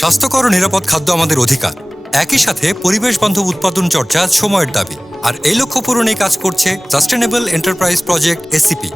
স্বাস্থ্যকর ও নিরাপদ খাদ্য আমাদের অধিকার। একই সাথে পরিবেশ বান্ধব উৎপাদন চর্চা সময়ের দাবি। আর এই লক্ষ্য পূরণে কাজ করছে সাস্টেনেবল এন্টারপ্রাইজ প্রজেক্ট এসিপি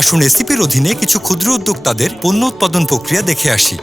আসুন এসিপির অধীনে কিছু ক্ষুদ্র উদ্যোক্তাদের পণ্য উৎপাদন প্রক্রিয়া দেখে আসি।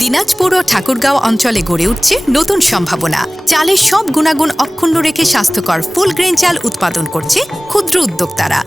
দিনাজপুর ও ঠাকুরগাঁও অঞ্চলে গড়ে উঠছে নতুন সম্ভাবনা। চালের সব গুণাগুণ অক্ষুণ্ণ রেখে স্বাস্থ্যকর ফুল গ্রেন চাল উৎপাদন করছে ক্ষুদ্র উদ্যোক্তারা।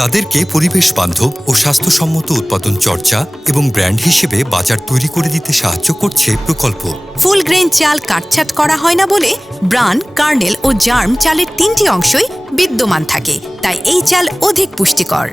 তাদেরকে পরিবেশ বান্ধব ও স্বাস্থ্যসম্মত উৎপাদন চর্চা এবং ব্র্যান্ড হিসেবে বাজার তৈরি করে দিতে সাহায্য করছে প্রকল্প। ফুল গ্রেন চাল কাটছাট করা হয় না বলে ব্রান কার্নেল ও জার্ম চালের তিনটি অংশই বিদ্যমান থাকে। তাই এই চাল অধিক পুষ্টিকর।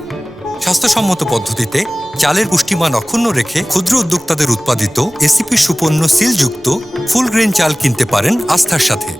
স্বাস্থ্যসম্মত পদ্ধতিতে চালের পুষ্টিমান অক্ষুণ্ণ রেখে ক্ষুদ্র উদ্যোক্তাদের উৎপাদিত এসিপি সুপন্য সিলযুক্ত ফুল গ্রেন চাল কিনতে পারেন আস্থার সাথে।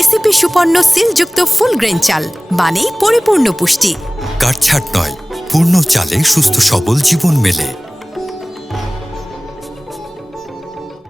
এসিপি সুপন্ন সিলযুক্ত ফুল গ্রেন চাল মানেই পরিপূর্ণ পুষ্টি। কাটছাট নয় পূর্ণ চালে সুস্থ সবল জীবন মেলে।